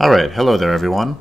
All right, hello there everyone.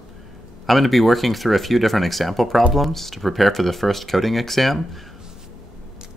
I'm going to be working through a few different example problems to prepare for the first coding exam.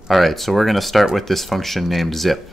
All right, so we're going to start with this function named zip.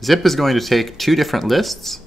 Zip is going to take two different lists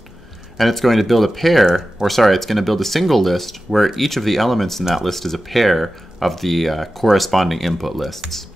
and it's going to build a pair, or sorry, it's going to build a single list where each of the elements in that list is a pair of the uh, corresponding input lists.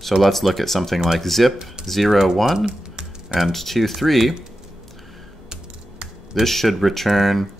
So let's look at something like zip 0, 1 and 2, 3. This should return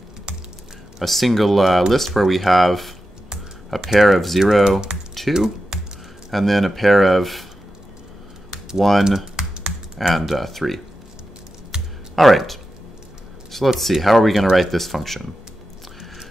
a single uh, list where we have a pair of 0, 2, and then a pair of 1 and uh, 3. All right, so let's see, how are we going to write this function?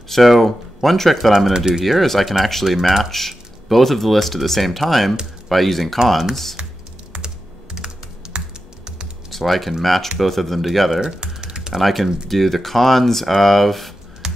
So one trick that I'm going to do here is I can actually match both of the lists at the same time by using cons. So I can match both of them together. And I can do the cons of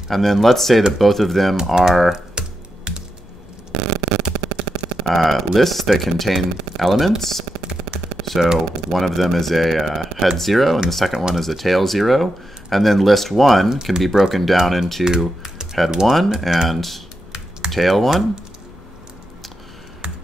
and then let's say that both of them are uh, lists that contain elements. So one of them is a uh, head zero and the second one is a tail zero. And then list one can be broken down into head one and tail one.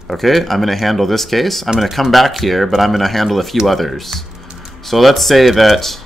Okay, I'm going to handle this case. I'm going to come back here, but I'm going to handle a few others. So let's say that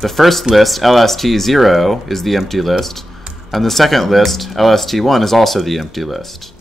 the first list, LST0, is the empty list. And the second list, LST1, is also the empty list.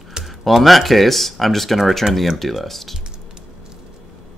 Well, in that case, I'm just going to return the empty list.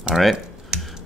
All right.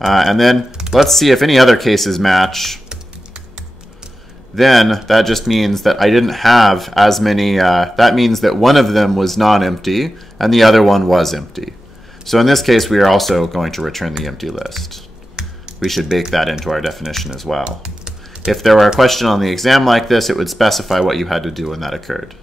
Uh, and then let's see if any other cases match. Then that just means that I didn't have as many, uh, that means that one of them was non-empty and the other one was empty. So in this case, we are also going to return the empty list. We should bake that into our definition as well. If there were a question on the exam like this, it would specify what you had to do when that occurred.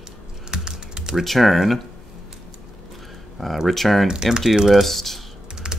Return, uh, return empty list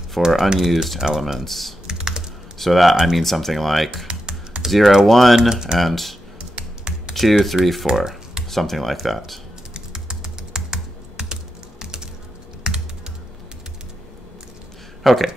for unused elements. So that I mean something like 0, 1 and 2, 3, 4, something like that. Okay,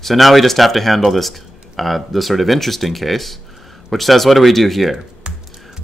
so now we just have to handle this, uh, sort of interesting case which says, what do we do here?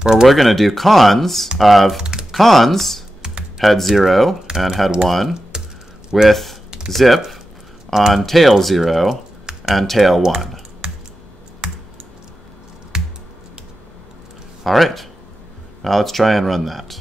Well, we're going to do cons of cons head 0 and head 1 with zip on tail 0 and tail 1. All right, now let's try and run that.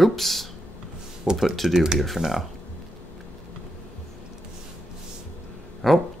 Oops, we'll put to do here for now. Oh,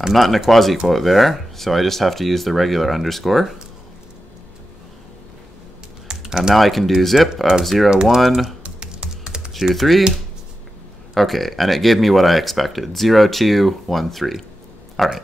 I'm not in a quasi-quote there, so I just have to use the regular underscore. And now I can do zip of 0, 1, 2, 3. Okay, and it gave me what I expected, 0, 2, 1, 3. All right.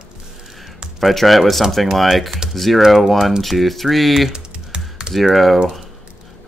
If I try it with something like 0, 1, 2, 3, 0,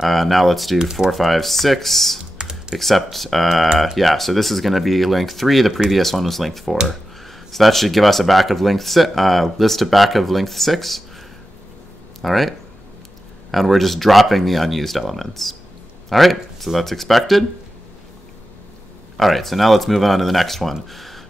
uh, now let's do 4, 5, 6, except, uh, yeah, so this is going to be length 3, the previous one was length 4. So that should give us a back of length uh, list of back of length six. All right. And we're just dropping the unused elements. All right, so that's expected. All right, so now let's move on to the next one.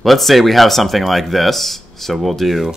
Let's say we have something like this. So we'll do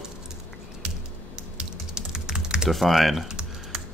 define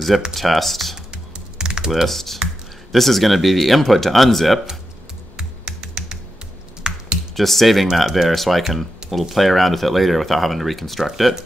zip test list. This is going to be the input to unzip. Just saving that there so I can We'll play around with it later without having to reconstruct it.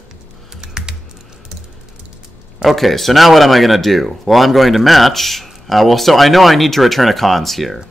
Okay, so now what am I going to do? Well, I'm going to match. Uh, well, so I know I need to return a cons here.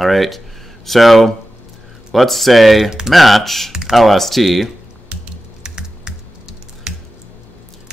All right, so let's say match LST.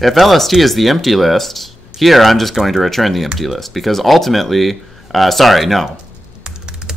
If LST is the empty list, here I'm just going to return the empty list because ultimately, uh, sorry, no.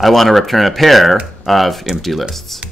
I want to return a pair of empty lists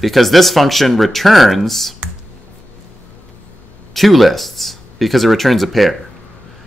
because this function returns two lists because it returns a pair.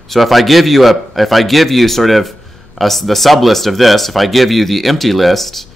So if I give you a, if I give you sort of a, the sublist of this, if I give you the empty list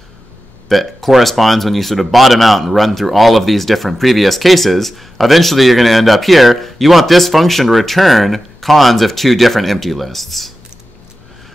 that corresponds when you sort of bottom out and run through all of these different previous cases, eventually you're going to end up here. You want this function to return cons of two different empty lists.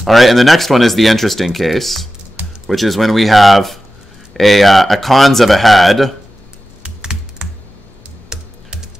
All right, and the next one is the interesting case, which is when we have a, uh, a cons of a head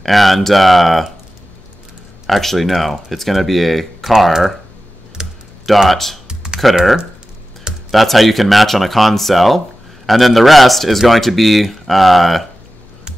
and uh, actually no, it's going to be a car dot cdr That's how you can match on a con cell. And then the rest is going to be uh,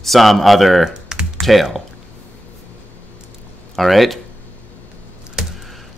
some other tail. All right?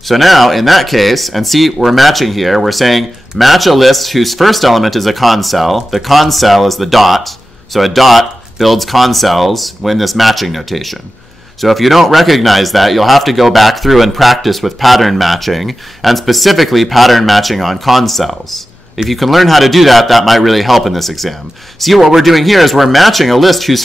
So now, in that case, and see, we're matching here. We're saying match a list whose first element is a con cell. The con cell is the dot. So a dot builds con cells in this matching notation. So if you don't recognize that, you'll have to go back through and practice with pattern matching, and specifically pattern matching on con cells. If you can learn how to do that, that might really help in this exam. See, what we're doing here is we're matching a list whose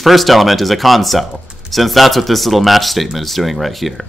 first element is a con cell, since that's what this little match statement is doing right here.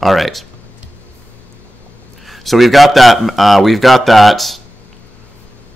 All right. So we've got that, uh, we've got that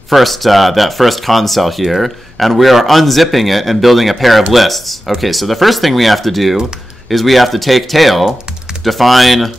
first, uh, that first con cell here, and we are unzipping it and building a pair of lists. Okay, so the first thing we have to do is we have to take tail, define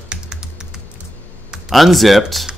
unzipped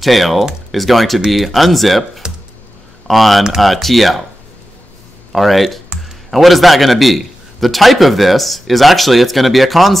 tail is going to be unzip on uh, TL. All right, and what is that going to be? The type of this is actually, it's going to be a con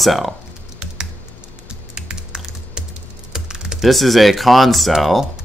This is a con cell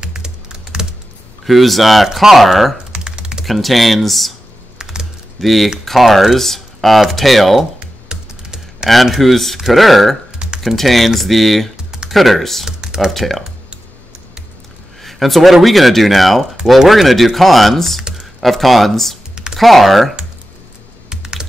whose uh, car contains the cars of tail and whose cdr contains the cdrs of tail. And so what are we going to do now? Well, we're going to do cons of cons car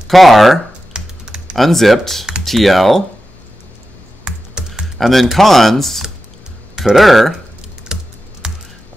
car unzipped TL and then cons cdr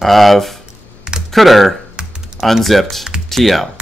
of cdr unzipped TL.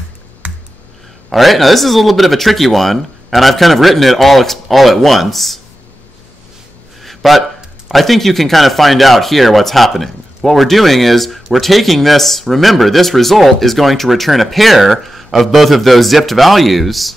All right, now this is a little bit of a tricky one, and I've kind of written it all, all at once. But I think you can kind of find out here what's happening. What we're doing is we're taking this, remember, this result is going to return a pair of both of those zipped values,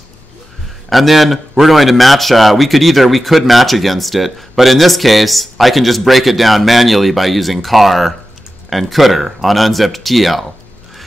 and then we're going to match, uh, we could either, we could match against it, but in this case, I can just break it down manually by using car and cdr on unzipped TL.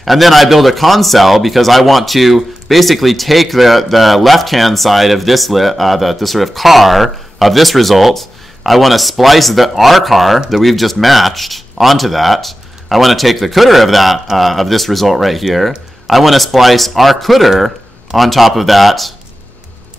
And then I build a con cell because I want to basically take the, the left-hand side of this, uh, the, the sort of car of this result. I want to splice the, our car that we've just matched onto that. I want to take the cdr of that, uh, of this result right here. I want to splice our cutter on top of that,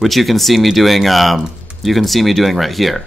which you can see me doing, um, you can see me doing right here.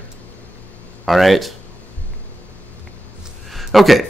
All right. Okay,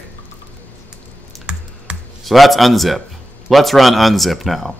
so that's unzip. Let's run unzip now.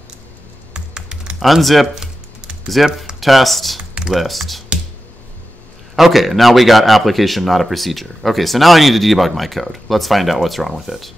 Unzip, zip, test, list. Okay, now we got application, not a procedure. Okay, so now I need to debug my code. Let's find out what's wrong with it.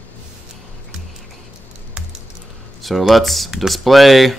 So let's display,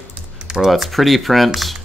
or let's pretty print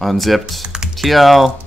unzipped TL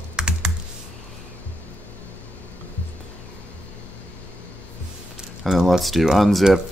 And then let's do unzip,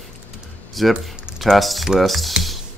zip, test list.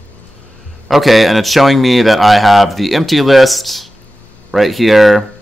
Okay, and it's showing me that I have the empty list right here.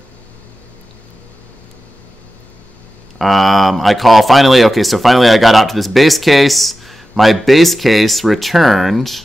Um, I call finally, okay, so finally I got out to this base case. My base case returned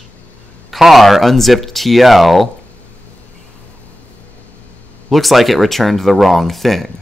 car unzipped TL. Looks like it returned the wrong thing.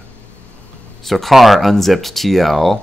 So car unzipped TL.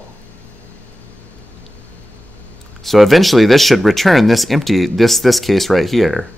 So eventually this should return this empty, this, this case right here.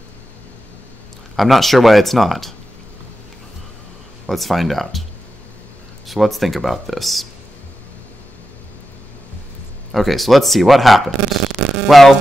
I'm not sure why it's not. Let's find out. So let's think about this. Okay, so let's see what happened. Well,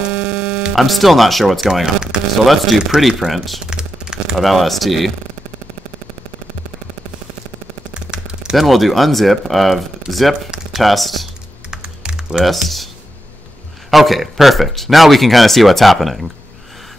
I'm still not sure what's going on. So let's do pretty print of LST. Then we'll do unzip of zip test list. Okay, perfect. Now we can kind of see what's happening.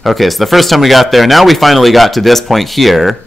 Okay, so the first time we got there, now we finally got to this point here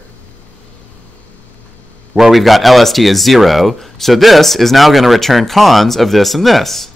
where we've got LST is 0. So this is now going to return cons of this and this.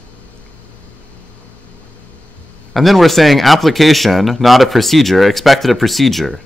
And then we're saying application, not a procedure, expected a procedure.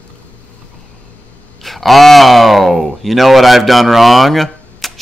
Oh, you know what I've done wrong?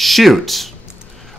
Shoot.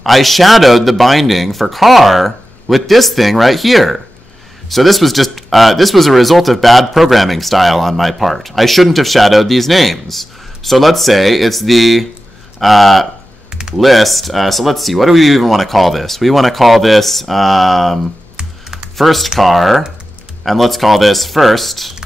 I shadowed the binding for car with this thing right here. So this was just, uh, this was a result of bad programming style on my part. I shouldn't have shadowed these names. So let's say it's the uh, list. Uh, so let's see, what do we even want to call this? We want to call this um, first car, and let's call this first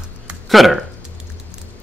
cdr.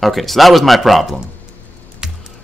Okay, so that was my problem.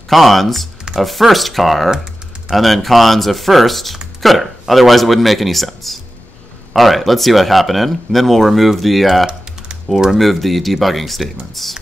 Cons of first car, and then cons of first cdr. Otherwise, it wouldn't make any sense. All right, let's see what's happening. And then we'll remove the uh, we'll remove the debugging statements.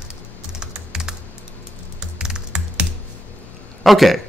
Okay,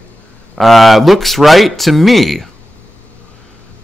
uh, looks right to me.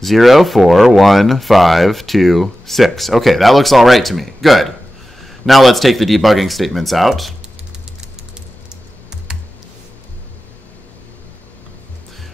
0, 4, 1, 5, 2, 6. Okay, that looks all right to me. Good. Now let's take the debugging statements out.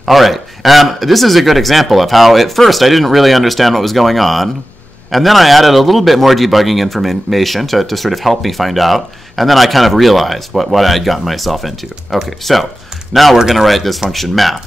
All right, um, this is a good example of how at first I didn't really understand what was going on. And then I added a little bit more debugging information to, to sort of help me find out. And then I kind of realized what, what I had gotten myself into. Okay, so now we're going to write this function map.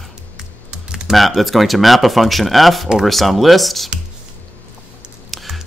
Map that's going to map a function f over some list.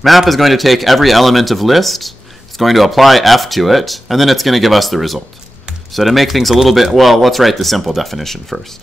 Map is going to take every element of list. It's going to apply f to it, and then it's going to give us the result. So to make things a little bit, well, let's write the simple definition first.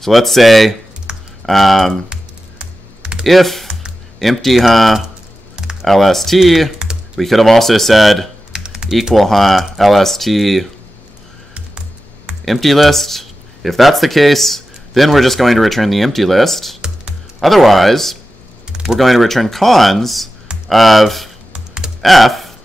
So let's say um, if empty ha lst, we could have also said equal ha lst empty list. If that's the case, then we're just going to return the empty list. Otherwise, we're going to return cons of f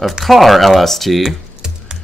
of car lst,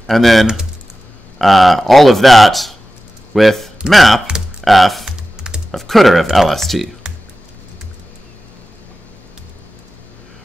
and then uh, all of that with map f of cdr of LST.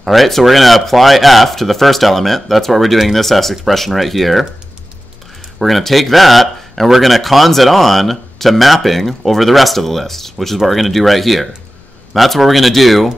All right, so we're going to apply f to the first element. That's what we're doing this s expression right here. We're going to take that and we're going to cons it on to mapping over the rest of the list, which is what we're going to do right here. That's what we're going to do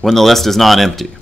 when the list is not empty.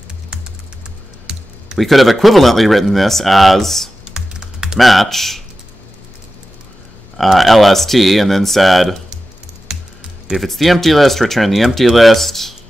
We could have equivalently written this as match uh, LST and then said, if it's the empty list, return the empty list.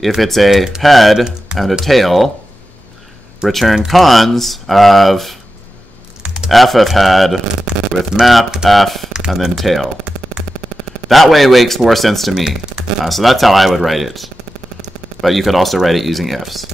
If it's a head and a tail, return cons of f of head with map, f, and then tail. That way makes more sense to me. Uh, so that's how I would write it. But you could also write it using ifs.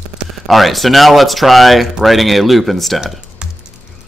All right, so now let's try writing a loop instead.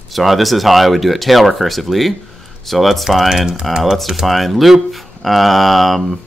So uh, this is how I would do it tail recursively. So let's find, uh, let's define loop um,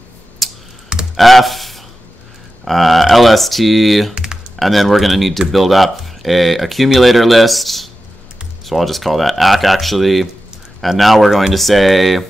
f uh, lst, and then we're going to need to build up a accumulator list. So I'll just call that ack actually. And now we're going to say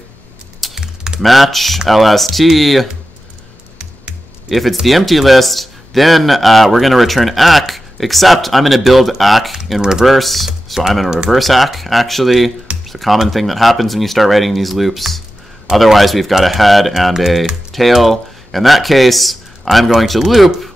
match lst. If it's the empty list, then uh, we're going to return ack, except I'm going to build ack in reverse. So I'm going to reverse ack actually. It's a common thing that happens when you start writing these loops. Otherwise, we've got a head and a tail. In that case, I'm going to loop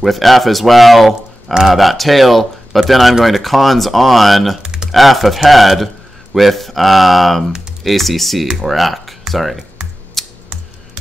with f as well, uh, that tail, but then I'm going to cons on f of head with um, ACC, or ACK, sorry.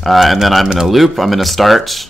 Uh, and then I'm going to loop, I'm going to start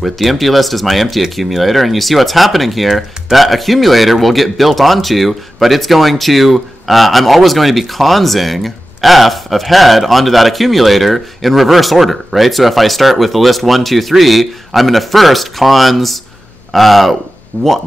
with the empty list as my empty accumulator. And you see what's happening here. That accumulator will get built onto, but it's going to uh, I'm always going to be consing f of head onto that accumulator in reverse order, right? So if I start with the list 1, 2, 3, I'm going to first cons uh,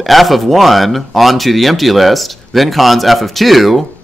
f of 1 onto the empty list, then cons f of 2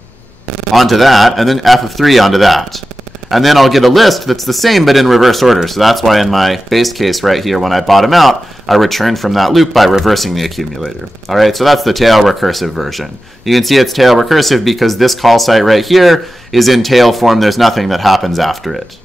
onto that, and then f of 3 onto that. And then I'll get a list that's the same but in reverse order. So that's why in my base case right here, when I bottom out, I return from that loop by reversing the accumulator. All right, so that's the tail recursive version. You can see it's tail recursive because this call site right here is in tail form. There's nothing that happens after it.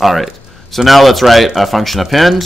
All right, so now let's write a function append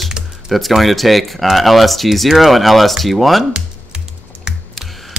that's going to take uh, LST0 and LST1.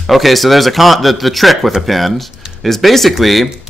Okay, so there's a con the, the trick with append is basically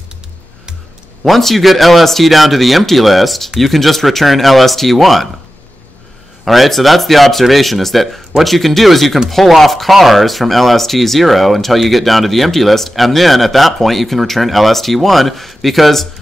once you get LST down to the empty list, you can just return LST1. All right, so that's the observation, is that what you can do is you can pull off cars from LST0 until you get down to the empty list, and then at that point you can return LST1 because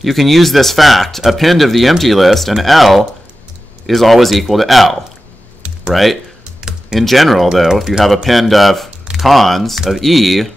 you can use this fact, append of the empty list, and L is always equal to L, right? In general, though, if you have append of cons of E,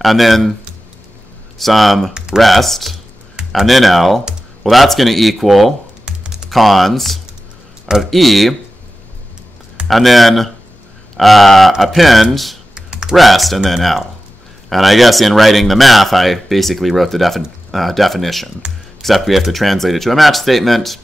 and then some rest, and then L, well, that's going to equal cons of E, and then uh, append rest, and then L. And I guess in writing the math, I basically wrote the defin uh, definition, except we have to translate it to a match statement.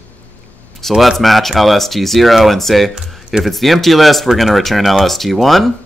So let's match LST0 and say if it's the empty list, we're going to return LST1.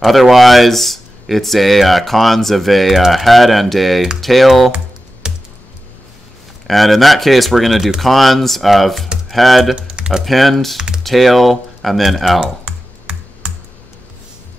Otherwise, it's a uh, cons of a uh, head and a tail. And in that case, we're going to do cons of head, append, tail, and then L.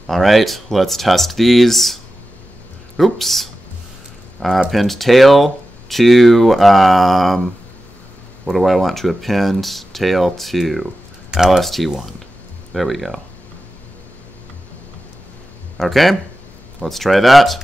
All right, let's test these. Oops. Uh, append tail to, um, what do I want to append tail to? LST1. There we go. Okay, let's try that.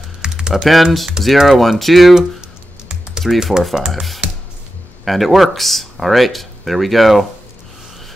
Append 0, 1, 2, 3, 4, 5. And it works. All right, there we go.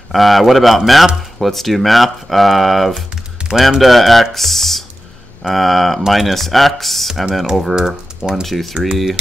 Uh, what about map? Let's do map of lambda x uh, minus x, and then over 1, 2, 3.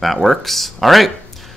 That works. All right,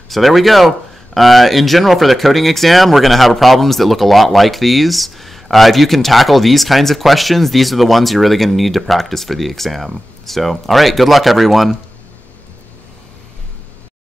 so there we go. Uh, in general, for the coding exam, we're going to have problems that look a lot like these. Uh, if you can tackle these kinds of questions, these are the ones you're really going to need to practice for the exam. So, all right, good luck, everyone.